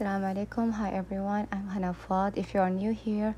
Assalamu alaikum. Hi everyone. I'm Hana Fouad. If you are new here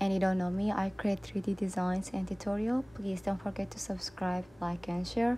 and you don't know me, I create 3D designs and tutorial. Please don't forget to subscribe, like and share.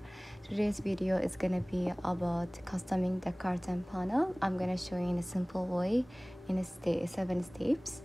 Today's video is gonna be about customing the curtain panel. I'm gonna show you in a simple way in a sta seven steps.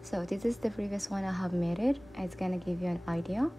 So this is the previous one I have made it. It's gonna give you an idea.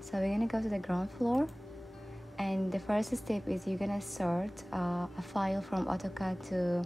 So we're gonna go to the ground floor and the first step is you're gonna sort uh, a file from AutoCAD to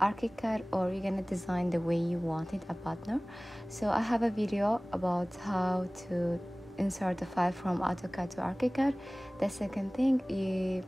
ArchiCAD or you're gonna design the way you want it a partner. So I have a video about how to insert a file from AutoCAD to ArchiCAD the second thing is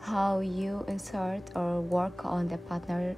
how you insert or work on the partner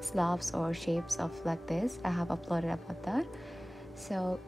slabs or shapes of like this. I have uploaded about that. So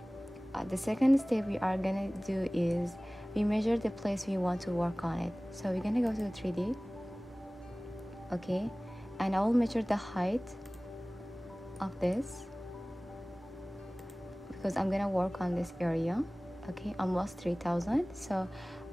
uh, the second step we are gonna do is we measure the place we want to work on it. So we're gonna go to the 3d okay and I will measure the height of this because I'm gonna work on this area. Okay almost 3000 so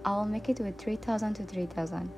I will make it with 3000 to 3000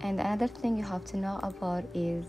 and another thing you have to know about is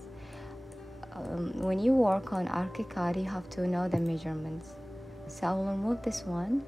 um, when you work on ArchiCAD you have to know the measurements. So I will remove this one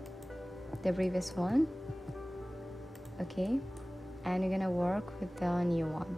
the previous one. Okay and you're gonna work with the new one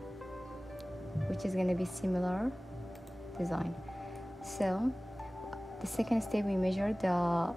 which is gonna be similar design. So the second step we measure the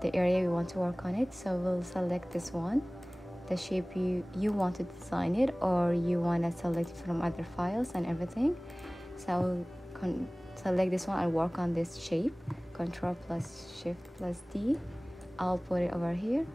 the area we want to work on it. So we'll select this one the shape you you want to design it or you want to select from other files and everything. So I'll select this one and work on this shape. Control plus shift plus D. I'll put it over here.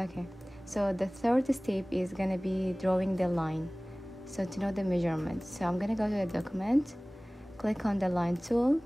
Okay so the third step is gonna be drawing the line. So to know the measurement. So I'm gonna go to the document click on the line tool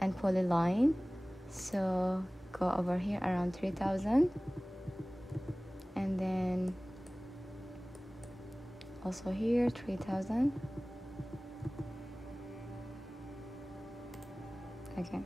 and polyline. So go over here around 3000 and then also here 3000 okay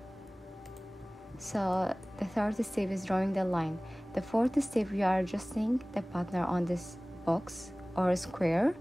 so the third step is drawing the line. The fourth step we are adjusting the partner on this box or square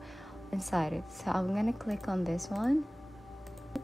inside it. So i'm gonna click on this one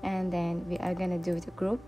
and then we are gonna do the group.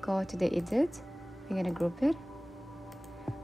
Go to the edit we're gonna group it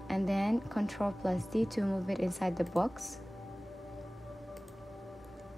and then control plus d to move it inside the box.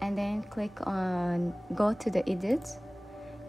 And then click on go to the edit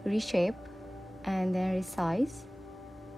reshape and then resize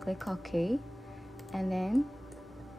click ok and then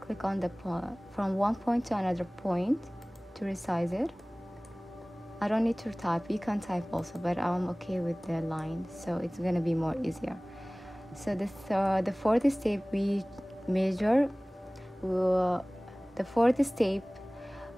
click on the from one point to another point to resize it. I don't need to type you can type also but I'm okay with the line so it's gonna be more easier. So the third the fourth step we measure uh, the fourth step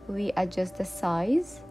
we adjust the size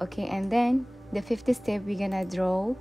okay and then the fifth step we're gonna draw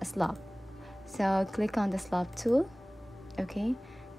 a slab. So click on the slab tool okay?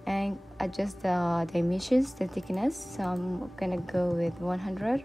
And adjust the dimensions the thickness so I'm gonna go with 100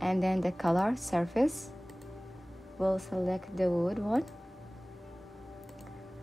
and then the color surface. We'll select the wood one.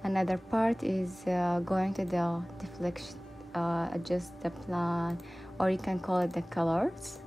Another part is uh, going to the deflection uh, adjust the plan or you can call it the colors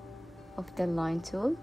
of the line tool.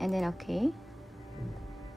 And then okay.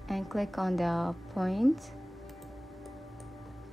And click on the point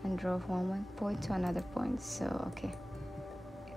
and draw from one point to another point. So okay.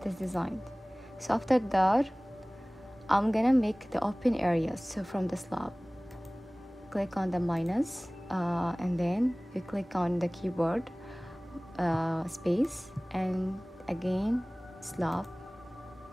It is designed. So after that I'm gonna make the open areas so from the slab click on the minus uh, and then we click on the keyboard uh, space and again slab.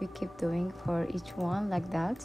We keep doing for each one like that.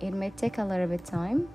It may take a little bit time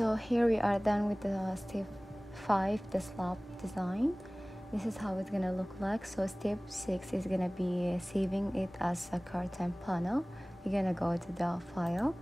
so here we are done with the step 5 the slab design. This is how it's gonna look like. So step 6 is gonna be saving it as a curtain panel. You're gonna go to the file.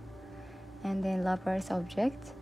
And then Lapis object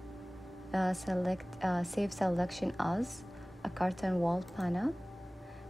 uh, select uh, save selection as a curtain wall panel.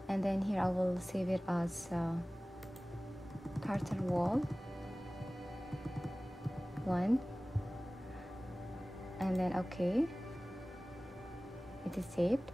And then here I will save it as uh, curtain wall. One and then okay. It is saved.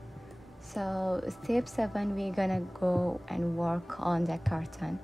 So step 7 we're gonna go and work on the curtain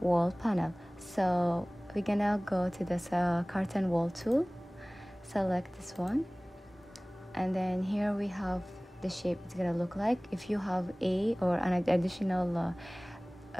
wall panel. So we're gonna go to this uh, curtain wall tool. Select this one. And then here we have the shape it's gonna look like. If you have a or an additional uh,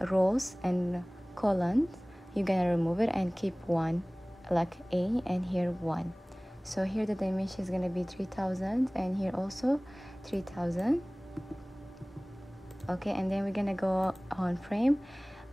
rows and columns you're gonna remove it and keep one like a and here one so here the dimension is gonna be 3000 and here also 3000 okay and then we're gonna go on frame.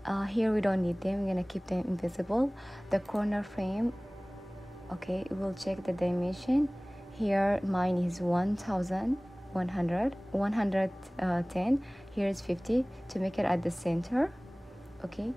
Uh, here we don't need them we're gonna keep them invisible. The corner frame okay we'll check the dimension here mine is 1100 110 here is 50 to make it at the center okay?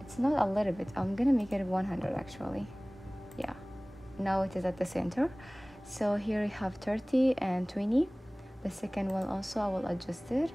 It's not a little bit i'm gonna make it 100 actually now it is at the center. So here we have 30 and 20 the second one also i will adjust it.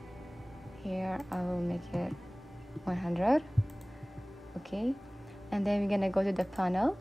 Here i will make it 100 okay. And then we're gonna go to the panel.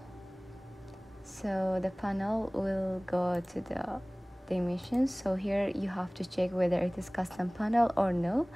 So the panel will go to the dimensions so here you have to check whether it is custom panel or no.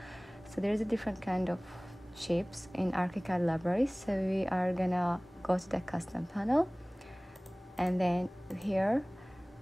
So there's a different kind of shapes in ArchiCAD library so we are gonna go to the custom panel and then here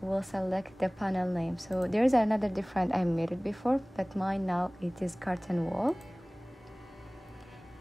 we'll select the panel name. So there's another different I made it before but mine now it is curtain wall.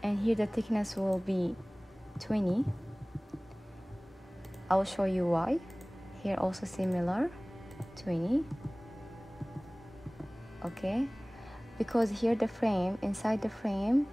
And here the thickness will be 20 I'll show you why. Here also similar 20 okay? Because here the frame inside the frame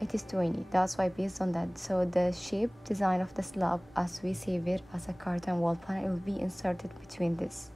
it is 20 that's why based on that so the shape design of the slab as we save it as a curtain wall panel will be inserted between this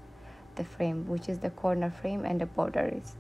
the frame which is the corner frame and the border is.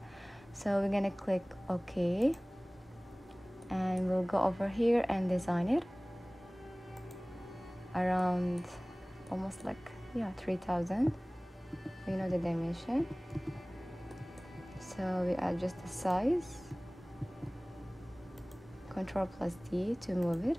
So we're gonna click ok. And we'll go over here and design it around almost like yeah 3000 we know the dimension. So we adjust the size control plus D to move it.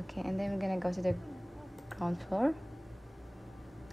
Okay and then we're gonna go to the ground floor.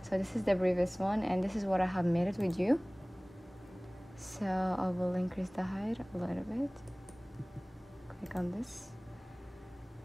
So this is the previous one and this is what I have made it with you. So I will increase the height a little bit. Click on this.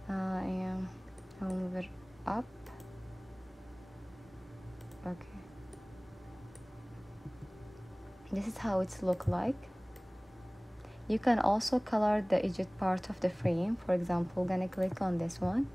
Uh, and I'll move it up. Okay. This is how it's look like you can also color the edge part of the frame for example gonna click on this one.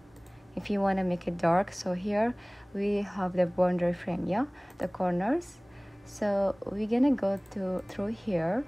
If you want to make it dark so here we have the boundary frame yeah the corners. So we're gonna go to through here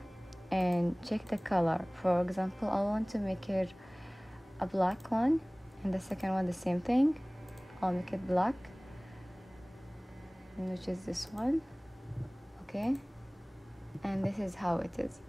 and check the color. For example I want to make it a black one and the second one the same thing. I'll make it black which is this one. Okay. And this is how it is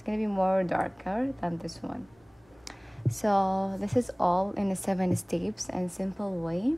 it's gonna be more darker than this one. So this is all in seven steps and simple way.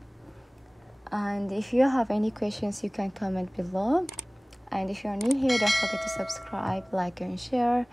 And if you have any questions you can comment below. And if you're new here don't forget to subscribe like and share.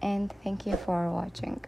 And thank you for watching